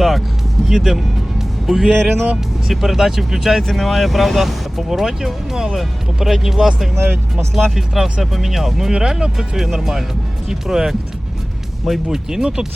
Так, їдемо увірено. Всі передачі включаються, немає, правда, поворотів. Ну але попередній власник навіть масла, фільтра все поміняв. Ну і реально працює нормально. Такий проект майбутній. Ну тут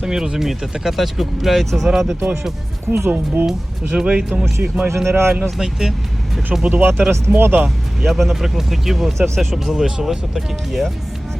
самі розумієте, така тачка купляється заради того, щоб кузов був живий, тому що їх майже нереально знайти. Якщо будувати рестмода, я би, наприклад, хотів це все, щоб залишилось, отак як є.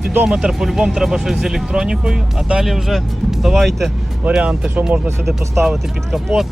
Спідометр по-любому треба щось з електронікою, а далі вже давайте варіанти, що можна сюди поставити під капот,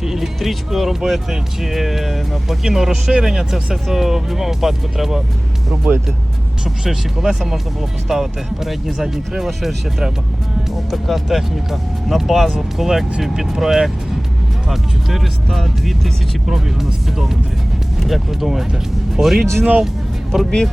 чи електричкою робити, чи навпаки, ну, розширення. Це все це в будь-якому випадку треба робити. Щоб ширші колеса можна було поставити, передні задні крила ширші треба. Ось така техніка на базу, колекцію під проект. Так, 402 тисячі пробігу на спідометрі. Як ви думаєте? Оригінал пробіг.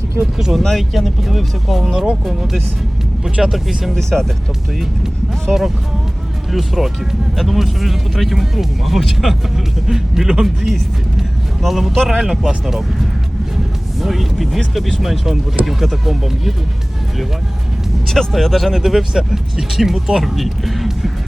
Тільки от кажу, навіть я не подивився якого воно року, ну десь початок 80-х, тобто їй 40 плюс років. Я думаю, що вже по третьому кругу, мабуть, мільйон двісті. Ну, але мотор реально класно робить. Ну і підвізка більш-менш, вон по таким катакомбам їду, плівать. Чесно, я навіть не дивився, який мотор в ній.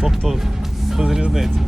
Тобто, без різниці.